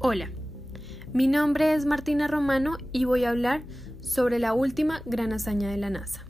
Hola, mi nombre es Martina Romano y voy a hablar sobre la última gran hazaña de la NASA.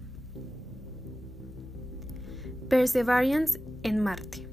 Perseverance en Marte.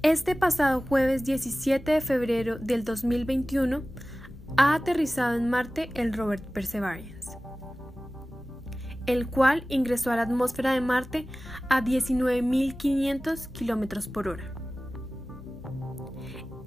Este pasado jueves 17 de febrero del 2021 ha aterrizado en Marte el rover Perseverance, el cual ingresó a la atmósfera de Marte a 19.500 km por hora.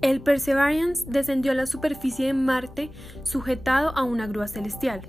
El Perseverance descendió a la superficie de Marte sujetado a una grúa celestial.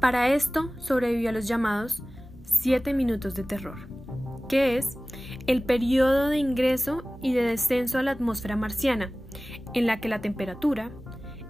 Para esto sobrevivió a los llamados 7 minutos de terror, que es el periodo de ingreso y de descenso a la atmósfera marciana, en la que la temperatura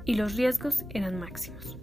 y los riesgos eran máximos.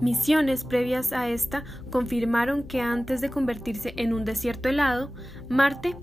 Misiones previas a esta confirmaron que antes de convertirse en un desierto helado, Marte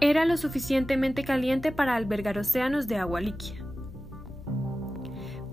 era lo suficientemente caliente para albergar océanos de agua líquida.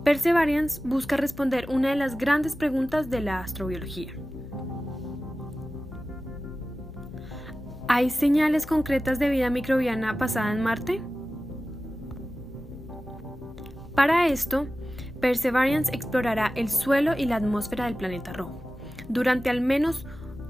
Perseverance busca responder una de las grandes preguntas de la astrobiología. ¿Hay señales concretas de vida microbiana basada en Marte? Para esto, Perseverance explorará el suelo y la atmósfera del planeta rojo durante al menos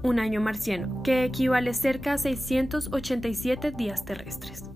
un año marciano, que equivale cerca a 687 días terrestres.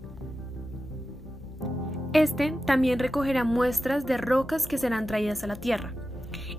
Este también recogerá muestras de rocas que serán traídas a la Tierra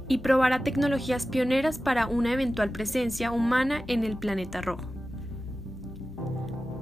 y probará tecnologías pioneras para una eventual presencia humana en el planeta rojo.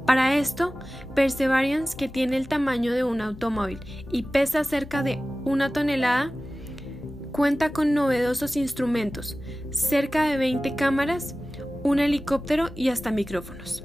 Para esto, Perseverance, que tiene el tamaño de un automóvil y pesa cerca de una tonelada, cuenta con novedosos instrumentos, cerca de 20 cámaras un helicóptero y hasta micrófonos.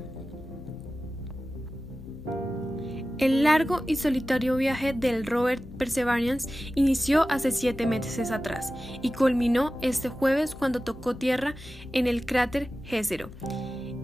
El largo y solitario viaje del Robert Perseverance inició hace siete meses atrás y culminó este jueves cuando tocó tierra en el cráter Jezero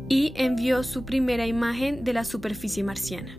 y envió su primera imagen de la superficie marciana.